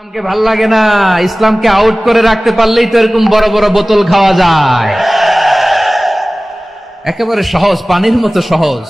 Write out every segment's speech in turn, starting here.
ইসলামকে ভালো লাগে না, ইসলামকে আউট করে রাখতে পারলেই তো এরকম বড় বড় বোতল খাওয়া যায়। একেবারে সহজ, পানির মতো সহজ,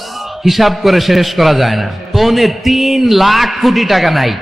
হিসাব করে শেষ করা যায় না। পৌনে তিন লাখ কোটি টাকা নাই।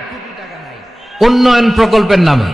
উন্নয়ন প্রকল্পের নামে।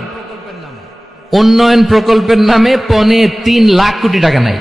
উন্নয়ন প্রকল্পের নামে পৌনে তিন লাখ কোটি টাকা নাই।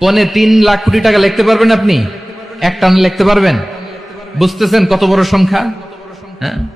পৌনে তিন লাখ কোটি টাকা লিখতে পারবেন আপনি? এক টানে লিখতে পারবেন? বুঝতেছেন কত বড় সংখ্যা? হ্যাঁ?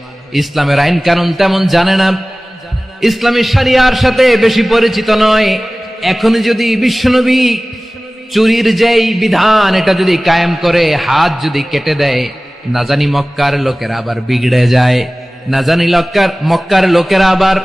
ইসলামের আইন কানুন তেমন জানে না। ইসলামী সারিয়ার সাথে বেশি পরিচিত নয়। এখন যদি বিশ্বনবী চুরির যেই বিধান, এটা যদি কায়েম করে, হাত যদি কেটে দেয়, না জানি মক্কার লোকেরা আবার বিগড়ে যায়। না জানি লক্কার, মক্কার লোকেরা আবার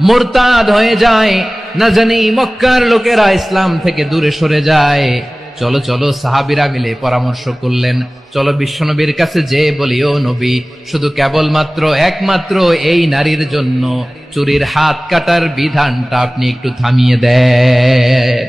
মোরতাদ হয়ে যায়। না জানি মক্কার লোকেরা ইসলাম থেকে দূরে সরে যায়। চলো চলো, সাহাবিরা মিলে পরামর্শ করলেন। চলো বিশ্বনবীর কাছে যে বলি, ও নবী, শুধু কেবলমাত্র একমাত্র এই নারীর জন্য চুরির হাত কাটার বিধানটা আপনি একটু থামিয়ে দেন।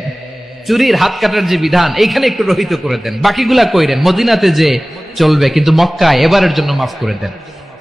চুরির হাত কাটার যে বিধান, এইখানে একটু রহিত করে দেন। বাকিগুলা কইরেন মদিনাতে যে চলবে, কিন্তু মক্কায় এবারের জন্য মাফ করে দেন।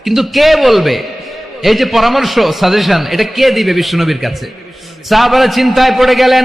কিন্তু কে বলবে? এই যে পরামর্শ সাজেশন এটা কে দিবে বিশ্বনবীর কাছে? সাহাবারা চিন্তায় পড়ে গেলেন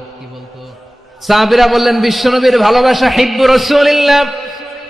সাহাবিরা বললেন, বিশ্বনবীর ভালোবাসা হিব্বু রসুলিল্লাহ।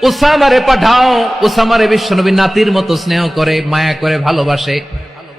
উসামারে পাঠাও। উসামারে বিশ্বনবী নাতির মতো স্নেহ করে, মায়া করে ভালোবাসে।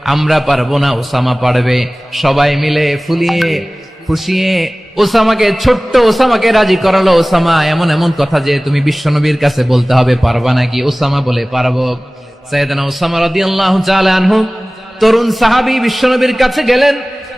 আমরা পারব না ওসামা পারবে। সবাই মিলে ফুলিয়ে ফুসিয়ে ওসামাকে ছোট্ট ওসামাকে রাজি করালো। ওসামা এমন এমন কথা যে তুমি বিশ্বনবীর কাছে বলতে হবে, পারবা নাকি? ওসামা বলে, পারব। সাইয়েদনা ওসামা রাদিয়াল্লাহু তাআলা আনহু, তরুণ সাহাবী বিশ্বনবীর কাছে গেলেন।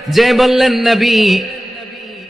যে বললেন, নবী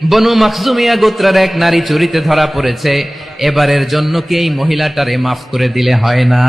বনু মখজুমিয়া গোত্রের এক নারী চুরিতে ধরা পড়েছে। এবারের জন্য কি এই মহিলাটারে মাফ করে দিলে হয় না?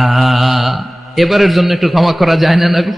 এবারের জন্য একটু ক্ষমা করা যায় না নবী?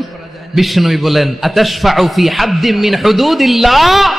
বিশ্বনবী বলেন, আতাশফাউ ফি হাদ্দিম মিন হুদুদিল্লাহ।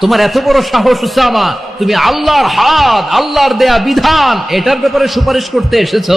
তোমার এত বড় সাহস উসামা তুমি আল্লাহর হাত, আল্লাহর দেয়া বিধান, এটার ব্যাপারে সুপারিশ করতে এসেছ।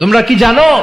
তোমরা কি জানো?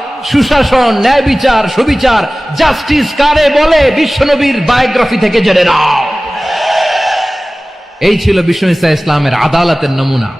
সুশাসন, ন্যায় বিচার, সুবিচার জাস্টিস কারে বলে বিশ্বনবীর বায়োগ্রাফি থেকে জেনে নাও। এই ছিল বিষ্ণু ইসা ইসলামের আদালতের নমুনা।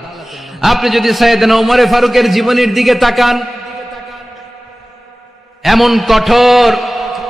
আপনি যদি সৈয়দনা উমরে ফারুকের জীবনের দিকে তাকান, এমন কঠোর,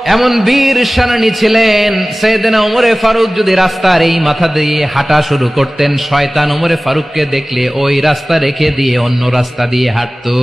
এমন বীর সেনানী ছিলেন সৈয়দনা উমরে ফারুক যদি রাস্তার এই মাথা দিয়ে হাঁটা শুরু করতেন, শয়তান উমরে ফারুককে দেখলে ওই রাস্তা রেখে দিয়ে অন্য রাস্তা দিয়ে হাঁটতো।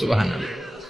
সুবহানাল্লাহ।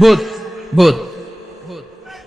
ভূত ভূত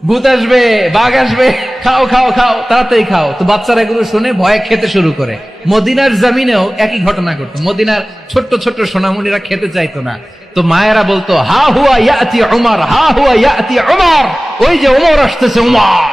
ভূত আসবে, বাঘ আসবে, খাও খাও খাও, তাড়াতাড়ি খাও। তো বাচ্চারা এগুলো শুনে ভয়ে খেতে শুরু করে। মদিনার জামিনেও একই ঘটনা ঘটতো। মদিনার ছোট্ট ছোট্ট সোনামণিরা খেতে চাইতো না। তো মায়েরা বলতো, হা হুয়া ইয়াতি উমার, হা হুয়া ইয়াতি উমার। ওই যে ওমর আসতেছে, উমার।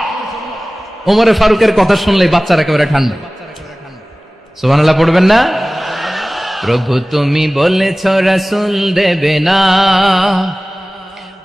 ওমরে ফারুকের কথা শুনলে বাচ্চারা একেবারে ঠান্ডা। সুবহানাল্লাহ, পড়বেন না? প্রভু তুমি বলেছ, রাসূল দেবে না।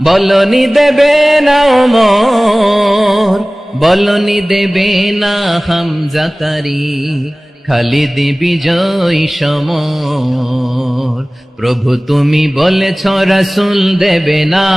বলনি দেবে না ওমর, বলনি দেবে না হামজাতারি খালিদ বিজয় সমর। প্রভু তুমি বলেছ, রাসূল দেবে না,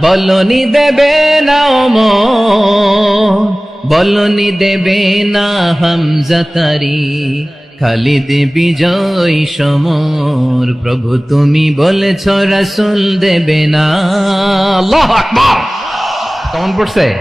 বলনি দেবে না ওমর, বলনি দেবে না হামজাতারি খালিদ বিজয় সমর, প্রভু তুমি বলেছ, রাসূল দেবে না। কেমন পড়ছে?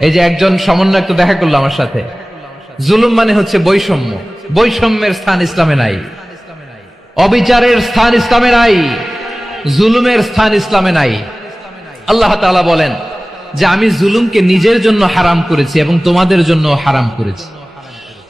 এই যে একজন সমন্বয় তো দেখা করল আমার সাথে। জুলুম মানে হচ্ছে বৈষম্য। বৈষম্যের স্থান ইসলামে নাই। অবিচারের স্থান ইসলামে নাই। জুলুমের স্থান ইসলামে নাই। আল্লাহ বলেন যে আমি জুলুমকে নিজের জন্য হারাম করেছি এবং তোমাদের জন্য হারাম করেছি।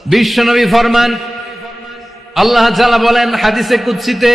বিশ্বনবী ফরমান আল্লাহ তাআলা বলেন হাদিসে কুদসিতে,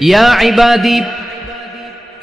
ইয়া ইবাদি,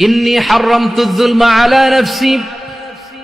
ইন্নী হারামতু যুলমা আলা নাফসি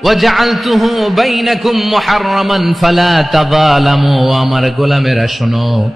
ওয়াজআলতুহু বাইনাকুম মুহাররামান ফালা তাযালামু। আমার গোলামেরা, শোনো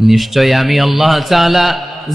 নিশ্চয় আমি আল্লাহ তাআলা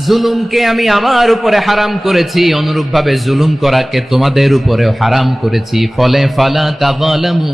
জুলুমকে আমি আমার উপরে হারাম করেছি, অনুরূপভাবে জুলুম করাকে তোমাদের উপরেও হারাম করেছি। ফলে ফালা তাযালামু।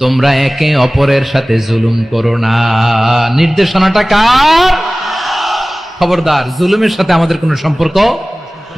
তোমরা একে অপরের সাথে জুলুম করো না। নির্দেশনাটা কার? খবরদার, জুলুমের সাথে আমাদের কোনো সম্পর্ক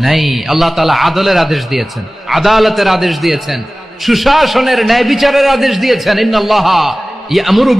নাই। আল্লাহ তালা আদলের আদেশ দিয়েছেন, আদালতের আদেশ দিয়েছেন, সুশাসনের ন্যায় বিচারের আদেশ দিয়েছেন।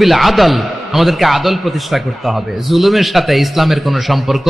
বিল আদল, আমাদেরকে আদল প্রতিষ্ঠা করতে হবে। জুলুমের সাথে ইসলামের কোনো সম্পর্ক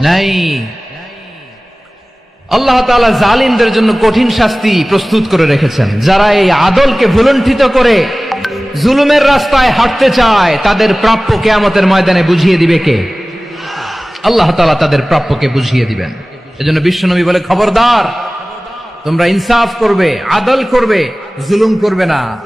নাই। আল্লাহ তাআলা জালিমদের জন্য কঠিন শাস্তি প্রস্তুত করে রেখেছেন। যারা এই আদলকে ভুলণ্ঠিত করে জুলুমের রাস্তায় হাঁটতে চায়, তাদের প্রাপ্য কেয়ামতের ময়দানে বুঝিয়ে দিবে কে? আল্লাহ তাআলা তাদের প্রাপ্যকে বুঝিয়ে দিবেন। এজন্য বিশ্বনবী বলে, খবরদার, তোমরা ইনসাফ করবে, আদল করবে, জুলুম করবে না।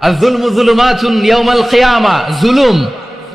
আর জুলমু জুলুমাতুন ইয়াউমাল কিয়ামা, জুলুম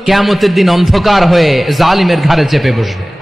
কিয়ামতের দিন অন্ধকার হয়ে জালিমের ঘাড়ে চেপে বসবে।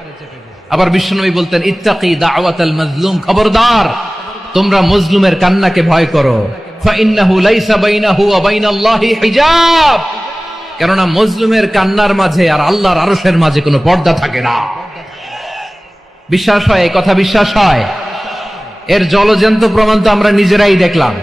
আবার বিশ্বনবী বলতেন, ইত্তাকি দাওয়াতাল মাজলুম খবরদার, তোমরা মজলুমের কান্নাকে ভয় করো। ফাইন্নাহু লাইসা বাইনাহু ওয়া বাইনাল্লাহি হিজাব। কেননা মজলুমের কান্নার মাঝে আর আল্লাহর আরশের মাঝে কোনো পর্দা থাকে না। বিশ্বাস হয়, এই কথা বিশ্বাস হয়? এর জলজন্ত প্রমাণ তো আমরা নিজেরাই দেখলাম।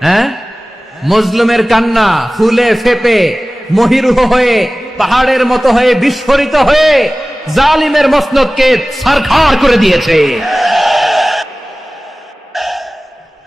হ্যাঁ? মজলুমের কান্না ফুলে ফেপে, মহিরুহ হয়ে, পাহাড়ের মতো হয়ে, বিস্ফোরিত হয়ে জালিমের মসনদকে সারখার করে দিয়েছে।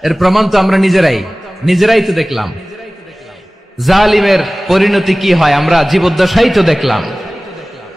এর প্রমাণ তো আমরা নিজেরাই নিজেরাই তো দেখলাম। জালিমের পরিণতি কি হয় আমরা জীবদ্দশাই তো দেখলাম।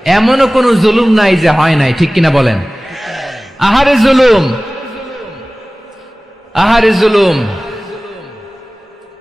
এমনও কোন জুলুম নাই যে হয় নাই, ঠিক কিনা বলেন? আহারে জুলুম! আহারে জুলুম!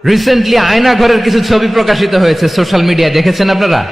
রিসেন্টলি আয়না ঘরের কিছু ছবি প্রকাশিত হয়েছে সোশ্যাল মিডিয়ায় দেখেছেন আপনারা?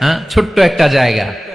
হ্যাঁ? ছোট্ট একটা জায়গা।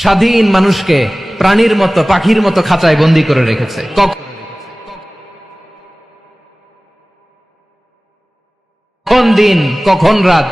স্বাধীন মানুষকে প্রাণীর মতো, পাখির মতো খাঁচায় বন্দি করে রেখেছে। কখন দিন, কখন রাত,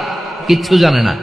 কিচ্ছু জানে না।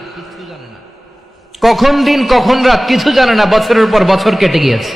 কখন দিন, কখন রাত, কিছু জানে না, বছরের পর বছর কেটে গিয়েছে।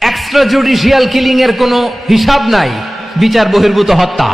এক্সট্রা জুডিশিয়াল কিলিং এর কোনো হিসাব নাই, বিচার বহির্ভূত হত্যা।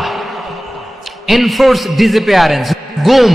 এনফোর্স ডিসঅ্যাপিয়ারেন্স গুম।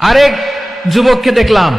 আরেক যুবককে দেখলাম।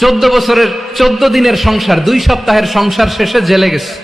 চোদ্দ বছরের, চোদ্দ দিনের সংসার, দুই সপ্তাহের সংসার শেষে জেলে গেছে।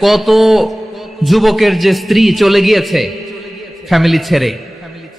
কত যুবকের যে স্ত্রী চলে গিয়েছে ফ্যামিলি ছেড়ে।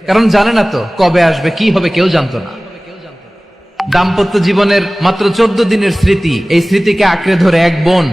কারণ জানে না তো কবে আসবে, কি হবে, কেউ জানতো না। দাম্পত্য জীবনের মাত্র চোদ্দ দিনের স্মৃতি, এই স্মৃতিকে আঁকড়ে ধরে এক বোন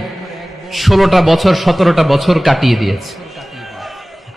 ষোলোটা বছর, সতেরোটা বছর কাটিয়ে দিয়েছে।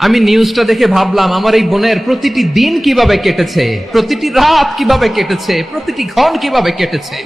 আমি নিউজটা দেখে ভাবলাম, আমার এই বোনের প্রতিটি দিন কীভাবে কেটেছে? প্রতিটি রাত কীভাবে কেটেছে? প্রতিটি ক্ষণ কীভাবে কেটেছে?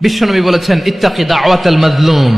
বিশ্বনবী বলেছেন, ইত্তাকি দাওয়াতাল মাজলুম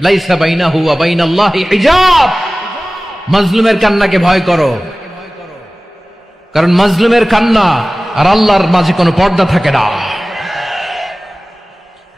লাইসা বাইনাহু ওয়া বাইনাল্লাহি হিজাব। মাজলুমের কান্নাকে ভয় করো। কারণ মাজলুমের কান্না আর আল্লাহর মাঝে কোনো পর্দা থাকে না।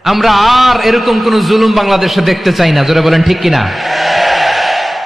আমরা আর এরকম কোন জুলুম বাংলাদেশে দেখতে চাই না। জোরে বলেন ঠিক কিনা?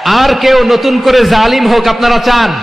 আর কেউ নতুন করে জালিম হোক আপনারা চান।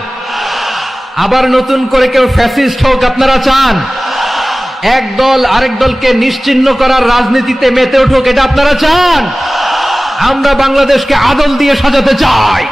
আবার নতুন করে কেউ ফ্যাসিস্ট হোক আপনারা চান। এক দল আরেক দলকে নিশ্চিহ্ন করার রাজনীতিতে মেতে উঠুক, এটা আপনারা চান। আমরা বাংলাদেশকে আদল দিয়ে সাজাতে চাই।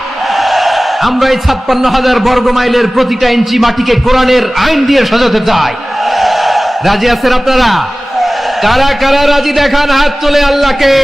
আমরা এই ছাপ্পান্ন হাজার বর্গ মাইলের প্রতিটা ইঞ্চি মাটিকে কোরআনের আইন দিয়ে সাজাতে চাই। রাজি আছেন আপনারা? কারা কারা রাজি? দেখান হাত তোলে আল্লাহকে।